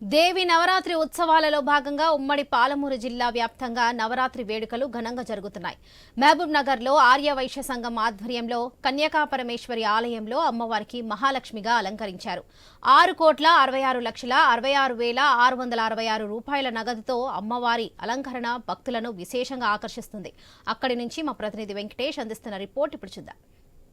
దేవి నవరాత్రి ఉత్సవాలలో భాగంగా ఉమ్మడి పాలమూరు జిల్లా వ్యాప్తంగా నవరాత్రి వేడుకలు ఘనంగా జరుగుతున్నాయి. మహబూబ్ నగర్లో ఆర్యవైశ్య సంఘం ఆధ్వర్యంలో కన్యకాపరమేశ్వరి ఆలయంలో అమ్మవారికి మహాలక్ష్మిగా అలంకరించారు. ఆరు కోట్ల అరవై ఆరు లక్షల అరవై ఆరు వేల ఆరు వందల అరవై ఆరు రూపాయల నగదుతో అమ్మవారి అలంకరణ భక్తులను విశేషంగా ఆకర్షిస్తుంది. అక్కడి నుంచి మా ప్రతినిధి వెంకటేష్ అందిస్తున్న రిపోర్ట్ ఇప్పుడు చూద్దాం.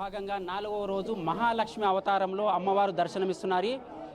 భాగంగా నాలుగవ రోజు మహాలక్ష్మి అవతారంలో అమ్మవారు దర్శనమిస్తున్నారు.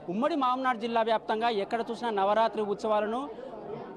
ఉమ్మడి మామనాడు జిల్లా వ్యాప్తంగా ఎక్కడ చూసినా నవరాత్రి ఉత్సవాలను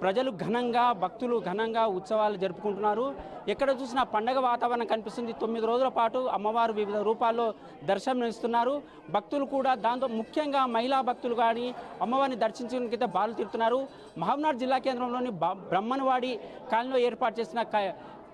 ప్రజలు ఘనంగా భక్తులు ఘనంగా ఉత్సవాలు జరుపుకుంటున్నారు. ఎక్కడ చూసినా పండగ వాతావరణం కనిపిస్తుంది. తొమ్మిది రోజుల పాటు అమ్మవారు వివిధ రూపాల్లో దర్శనమిస్తున్నారు భక్తులు కూడా దాంతో ముఖ్యంగా మహిళా భక్తులు కానీ అమ్మవారిని దర్శించడానికైతే బాలు తీరుతున్నారు. మహబూబ్నాథ్ జిల్లా కేంద్రంలోని బ- బ్రహ్మన్వాడి కాలనీలో ఏర్పాటు చేసిన క-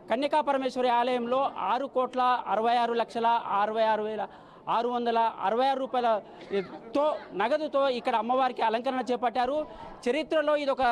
కన్యకా పరమేశ్వరి ఆలయంలో ఆరు కోట్ల అరవై ఆరు లక్షల అరవై ఆరు వేల ఆరు వందల అరవై ఆరు రూపాయలతో నగదుతో ఇక్కడ అమ్మవారికి అలంకరణ చేపట్టారు. చరిత్రలో ఇది ఒక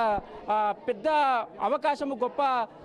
పెద్ద అవకాశము గొప్ప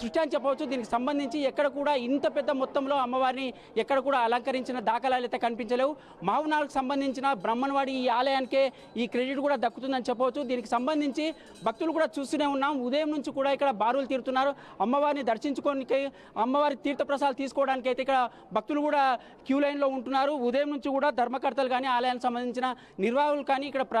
సృష్టి అని చెప్పవచ్చు. దీనికి సంబంధించి ఎక్కడ కూడా ఇంత పెద్ద మొత్తంలో అమ్మవారిని ఎక్కడ కూడా అలంకరించిన దాఖలాలు అయితే కనిపించలేవు. మావునాలకు సంబంధించిన బ్రహ్మణవాడి ఈ ఆలయానికే ఈ క్రెడిట్ కూడా దక్కుతుందని చెప్పవచ్చు. దీనికి సంబంధించి భక్తులు కూడా చూస్తూనే ఉన్నాం. ఉదయం నుంచి కూడా ఇక్కడ బారులు తీరుతున్నారు. అమ్మవారిని దర్శించుకోనికి అమ్మవారి తీర్థప్రసాదాలు తీసుకోవడానికి అయితే ఇక్కడ భక్తులు కూడా క్యూ లైన్లో ఉంటున్నారు. ఉదయం నుంచి కూడా ధర్మకర్తలు కానీ ఆలయానికి సంబంధించిన నిర్వాహకులు కానీ ఇక్కడ ప్ర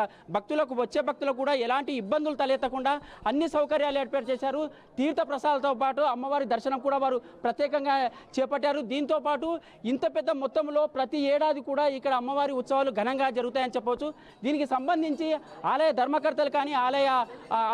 భక్తులకు వచ్చే భక్తులకు కూడా ఎలాంటి ఇబ్బందులు తలెత్తకుండా అన్ని సౌకర్యాలు ఏర్పాటు చేశారు. తీర్థ ప్రసాదాలతో పాటు అమ్మవారి దర్శనం కూడా వారు ప్రత్యేకంగా చేపట్టారు. దీంతో పాటు ఇంత పెద్ద మొత్తంలో ప్రతి ఏడాది కూడా ఇక్కడ అమ్మవారి ఉత్సవాలు ఘనంగా జరుగుతాయని చెప్పవచ్చు. దీనికి సంబంధించి ఆలయ ధర్మకర్తలు కానీ ఆలయ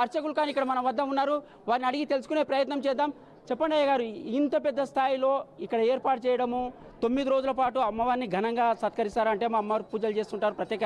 అర్చకులు కానీ ఇక్కడ మన వద్ద ఉన్నారు. వారిని అడిగి తెలుసుకునే ప్రయత్నం చేద్దాం. చెప్పండి అయ్య గారు ఇంత పెద్ద స్థాయిలో ఇక్కడ ఏర్పాటు చేయడము తొమ్మిది రోజుల పాటు అమ్మవారిని ఘనంగా సత్కరిస్తారంటే మా అమ్మవారు పూజలు చేస్తుంటారు ప్రత్యేక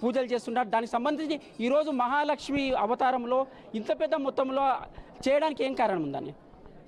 పూజలు చేస్తుంటారు. దానికి సంబంధించి ఈరోజు మహాలక్ష్మి అవతారంలో ఇంత పెద్ద మొత్తంలో చేయడానికి ఏం కారణం ఉందని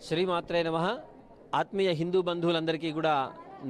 శ్రీమాత్రే నమ. ఆత్మీయ హిందూ బంధువులందరికీ కూడా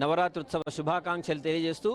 నవరాత్రుత్సవ శుభాకాంక్షలు తెలియజేస్తూ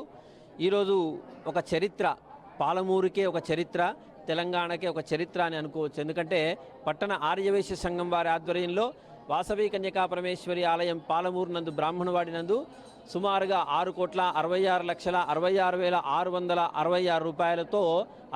ఈరోజు ఒక చరిత్ర పాలమూరుకే ఒక చరిత్ర తెలంగాణకే ఒక చరిత్ర అని అనుకోవచ్చు. ఎందుకంటే పట్టణ ఆర్యవైశ్య సంఘం వారి ఆధ్వర్యంలో వాసవి కన్యకా పరమేశ్వరి ఆలయం పాలమూరు నందు బ్రాహ్మణవాడి నందు సుమారుగా ఆరు కోట్ల అరవై ఆరు లక్షల అరవై ఆరు వేల ఆరు వందల అరవై ఆరు రూపాయలతో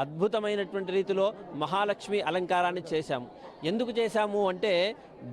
అద్భుతమైనటువంటి రీతిలో మహాలక్ష్మి అలంకారాన్ని చేశాము. ఎందుకు చేశాము అంటే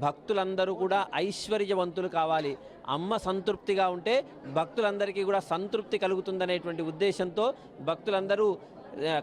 భక్తులందరూ కూడా ఐశ్వర్యవంతులు కావాలి. అమ్మ సంతృప్తిగా ఉంటే భక్తులందరికీ కూడా సంతృప్తి కలుగుతుందనేటువంటి ఉద్దేశంతో భక్తులందరూ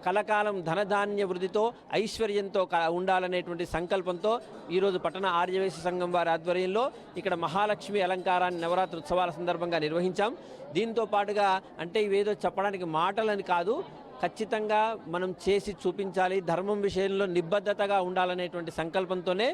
కలకాలం ధనధాన్య వృద్ధితో ఐశ్వర్యంతో ఉండాలనేటువంటి సంకల్పంతో ఈరోజు పట్టణ ఆర్యవేశ సంఘం వారి ఆధ్వర్యంలో ఇక్కడ మహాలక్ష్మి అలంకారాన్ని నవరాత్రి ఉత్సవాల సందర్భంగా నిర్వహించాం. దీంతో పాటుగా అంటే ఇవేదో చెప్పడానికి మాటలని కాదు ఖచ్చితంగా మనం చేసి చూపించాలి ధర్మం విషయంలో నిబద్ధతగా ఉండాలనేటువంటి సంకల్పంతోనే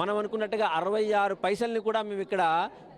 మనం అనుకున్నట్టుగా అరవై ఆరు పైసల్ని కూడా మేము ఇక్కడ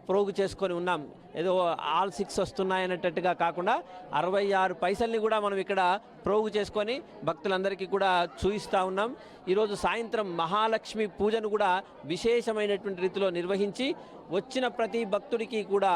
ప్రోగు చేసుకొని ఉన్నాం. ఏదో ఆల్ సిక్స్ వస్తున్నాయనేటట్టుగా కాకుండా అరవై ఆరు పైసల్ని కూడా మనం ఇక్కడ ప్రోగు చేసుకొని భక్తులందరికీ కూడా చూయిస్తూ ఉన్నాం. ఈరోజు సాయంత్రం మహాలక్ష్మి పూజను కూడా విశేషమైనటువంటి రీతిలో నిర్వహించి వచ్చిన ప్రతి భక్తుడికి కూడా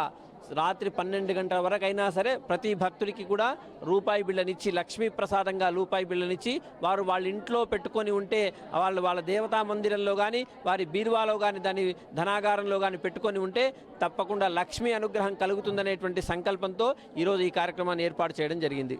రాత్రి పన్నెండు గంటల వరకు అయినా సరే ప్రతి భక్తుడికి కూడా రూపాయి బిళ్ళనిచ్చి లక్ష్మీ ప్రసాదంగా రూపాయి బిళ్ళనిచ్చి వారు వాళ్ళ ఇంట్లో పెట్టుకొని ఉంటే వాళ్ళు వాళ్ళ దేవతా మందిరంలో కానీ వారి బీరువాలో కానీ దాని ధనాగారంలో కానీ పెట్టుకొని ఉంటే తప్పకుండా లక్ష్మీ అనుగ్రహం కలుగుతుందనేటువంటి సంకల్పంతో ఈరోజు ఈ కార్యక్రమాన్ని ఏర్పాటు చేయడం జరిగింది.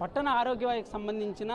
పట్టణ ఆరోగ్యానికి సంబంధించిన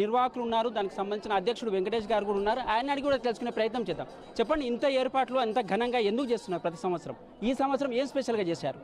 నిర్వాహకులు ఉన్నారు. దానికి సంబంధించిన అధ్యక్షుడు వెంకటేష్ గారు కూడా ఉన్నారు. ఆయన అడిగి కూడా తెలుసుకునే ప్రయత్నం చేద్దాం. చెప్పండి ఇంత ఏర్పాట్లు అంత ఘనంగా ఎందుకు చేస్తున్నారు ప్రతి సంవత్సరం? ఈ సంవత్సరం ఏం స్పెషల్గా చేశారు?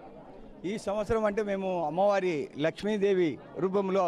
ఈ సంవత్సరం అంటే మేము అమ్మవారి లక్ష్మీదేవి రూపంలో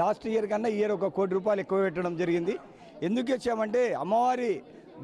లాస్ట్ ఇయర్ కన్నా ఇయర్ ఒక కోటి రూపాయలు ఎక్కువ పెట్టడం జరిగింది. ఎందుకు వచ్చామంటే అమ్మవారి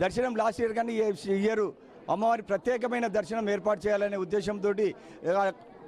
దర్శనం లాస్ట్ ఇయర్ కన్నా ఇయర్ అమ్మవారి ప్రత్యేకమైన దర్శనం ఏర్పాటు చేయాలనే ఉద్దేశంతో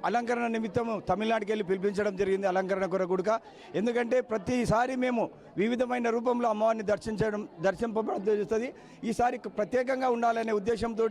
అలంకరణ నిమిత్తము తమిళనాడుకి వెళ్ళి పిలిపించడం జరిగింది అలంకరణ కొరకుడుక ఎందుకంటే ప్రతిసారి మేము వివిధమైన రూపంలో అమ్మవారిని దర్శించడం దర్శింపబడం జరుగుతుంది ఈసారి ప్రత్యేకంగా ఉండాలనే ఉద్దేశంతో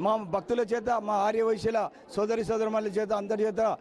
మా భక్తుల చేత మా ఆర్యవైశ్యుల సోదరి సోదరుల చేత అందరి చేత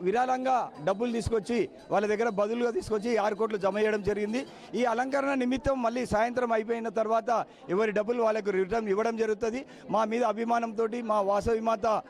విరాళంగా డబ్బులు తీసుకొచ్చి వాళ్ళ దగ్గర బదులుగా తీసుకొచ్చి ఆరు కోట్లు జమ చేయడం జరిగింది. ఈ అలంకరణ నిమిత్తం మళ్ళీ సాయంత్రం అయిపోయిన తర్వాత ఎవరి డబ్బులు వాళ్ళకు రిటర్న్ ఇవ్వడం జరుగుతుంది. మా మీద అభిమానంతో మా వాసవి మాత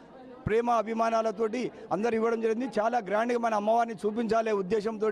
ప్రేమ అభిమానాలతోటి అందరు ఇవ్వడం జరిగింది. చాలా గ్రాండ్గా మన అమ్మవారిని చూపించాలే ఉద్దేశంతో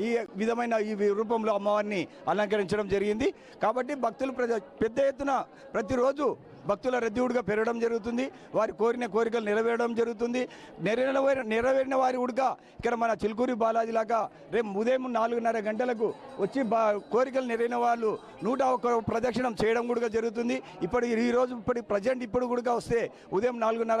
ఈ విధమైన ఈ రూపంలో అమ్మవారిని అలంకరించడం జరిగింది. కాబట్టి భక్తులు ప్రజ- పెద్ద ఎత్తున ప్రతిరోజు భక్తుల రద్దీవుడిగా పెరగడం జరుగుతుంది. వారి కోరిన కోరికలు నెరవేరడం జరుగుతుంది. నెరవేర నెరవేరిన వారి ఉడక ఇక్కడ మన చిలుకూరి బాలాజీ లాగా రేపు ఉదయం నాలుగున్నర గంటలకు వచ్చి బా కోరికలు నెరవేరిన వాళ్ళు నూట ఒక్క ప్రదక్షిణం చేయడం కూడా జరుగుతుంది. ఇప్పుడు ఈరోజు రోజు ఇప్పుడు ప్రజెంట్ ఇప్పుడు కూడా వస్తే ఉదయం నాలుగున్నర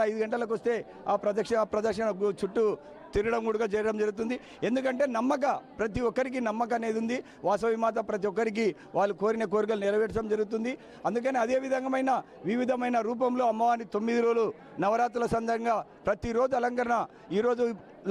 ఐదు గంటలకు వస్తే ఆ ప్రదక్షిణ ఆ ప్రదక్షిణ చుట్టూ తిరగడం కూడా చేయడం జరుగుతుంది. ఎందుకంటే నమ్మక ప్రతి ఒక్కరికి నమ్మకం అనేది ఉంది. వాసవి మాత ప్రతి ఒక్కరికి వాళ్ళు కోరిన కోరికలు నెరవేర్చడం జరుగుతుంది. అందుకని అదే విధమైన వివిధమైన రూపంలో అమ్మవారిని తొమ్మిది రోజులు నవరాత్రుల సందర్భంగా ప్రతిరోజు అలంకరణ ఈరోజు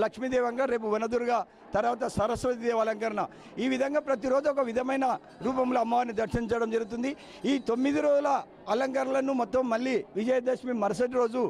లక్ష్మీదేవి అలంకరణ రేపు వనదుర్గ తర్వాత సరస్వతి దేవి అలంకరణ. ఈ విధంగా ప్రతిరోజు ఒక విధమైన రూపంలో అమ్మవారిని దర్శించడం జరుగుతుంది. ఈ తొమ్మిది రోజుల అలంకరణలను మొత్తం మళ్ళీ విజయదశమి మరుసటి రోజు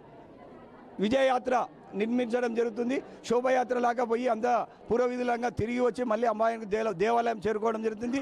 విజయయాత్ర నిర్మించడం జరుగుతుంది. శోభయాత్ర లాగా పోయి అంత పూర్వవిధులంగా తిరిగి వచ్చి మళ్ళీ అమ్మాయికి దేవ దేవాలయం చేరుకోవడం జరుగుతుంది.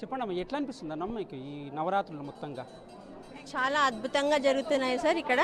చెప్పండి అమ్మ ఎట్లా అనిపిస్తుంది అన్న మీకు ఈ నవరాత్రులు మొత్తంగా? చాలా అద్భుతంగా జరుగుతున్నాయి సార్ ఇక్కడ.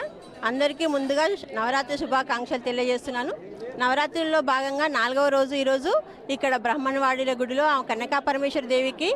అందరికీ ముందుగా నవరాత్రి శుభాకాంక్షలు తెలియజేస్తున్నాను. నవరాత్రుల్లో భాగంగా నాలుగవ రోజు ఈరోజు ఇక్కడ బ్రహ్మణవాడిల గుడిలో ఆ పరమేశ్వర దేవికి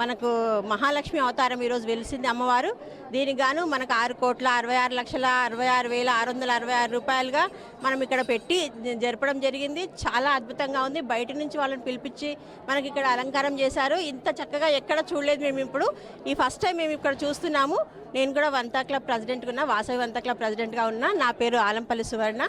మనకు మహాలక్ష్మి అవతారం ఈరోజు వెలిసింది అమ్మవారు. దీనికి గాను మనకు ఆరు కోట్ల అరవై ఆరు లక్షల అరవై ఆరు వేల ఆరు వందల అరవై ఆరు రూపాయలుగా మనం ఇక్కడ పెట్టి జరపడం జరిగింది. చాలా అద్భుతంగా ఉంది. బయట నుంచి వాళ్ళని పిలిపించి మనకి ఇక్కడ అలంకారం చేశారు. ఇంత చక్కగా ఎక్కడ చూడలేదు మేము ఇప్పుడు. ఈ ఫస్ట్ టైం మేము ఇక్కడ చూస్తున్నాము. నేను కూడా వంతా క్లబ్ ప్రెసిడెంట్గా ఉన్నా వాసవి వంతా క్లబ్ ప్రెసిడెంట్గా ఉన్నా. నా పేరు ఆలంపల్లి సువర్ణ.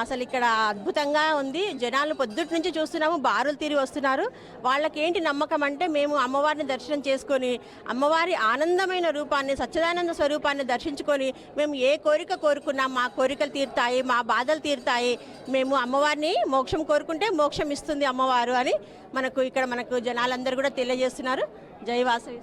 అసలు ఇక్కడ అద్భుతంగా ఉంది. జనాలు పొద్దుటి నుంచి చూస్తున్నాము బారులు తీరి వస్తున్నారు. వాళ్ళకి ఏంటి నమ్మకం అంటే మేము అమ్మవారిని దర్శనం చేసుకొని అమ్మవారి ఆనందమైన రూపాన్ని సచ్చిదానంద స్వరూపాన్ని దర్శించుకొని మేము ఏ కోరిక కోరుకున్నా మా కోరికలు తీరుతాయి మా బాధలు తీరుతాయి మేము అమ్మవారిని మోక్షం కోరుకుంటే మోక్షం ఇస్తుంది అమ్మవారు అని మనకు ఇక్కడ మనకు జనాలందరూ కూడా తెలియజేస్తున్నారు. జై వాసవి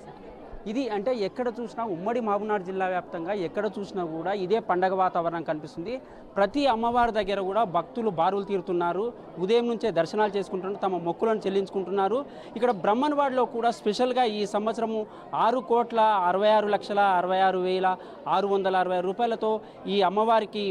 ఇది అంటే ఎక్కడ చూసినా ఉమ్మడి మహబూబ్నగర్ జిల్లా వ్యాప్తంగా ఎక్కడ చూసినా కూడా ఇదే పండగ వాతావరణం కనిపిస్తుంది. ప్రతి అమ్మవారి దగ్గర కూడా భక్తులు బారులు తీరుతున్నారు. ఉదయం నుంచే దర్శనాలు చేసుకుంటున్నారు. తమ మొక్కులను చెల్లించుకుంటున్నారు. ఇక్కడ బ్రహ్మన్వాడలో కూడా స్పెషల్గా ఈ సంవత్సరము ఆరు కోట్ల అరవై ఆరు లక్షల అరవై ఆరు వేల ఆరు వందల అరవై రూపాయలతో ఈ అమ్మవారికి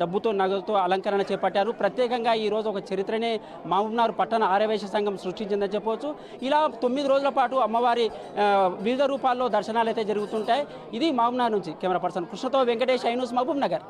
డబ్బుతో నగలతో అలంకరణ చేపట్టారు. ప్రత్యేకంగా ఈరోజు ఒక చరిత్రనే మహబూబ్నగర్ పట్టణ ఆరవేశ సంఘం సృష్టించిందని చెప్పవచ్చు. ఇలా తొమ్మిది రోజుల పాటు అమ్మవారి వివిధ రూపాలు రూపాల్లో దర్శనాలు అయితే జరుగుతుంటాయి. ఇది మహబూబ్నగర్ నుంచి. కెమెరా పర్సన్ కృష్ణతో వెంకటేష్ ఐనూస్ మహబూబ్ నగర్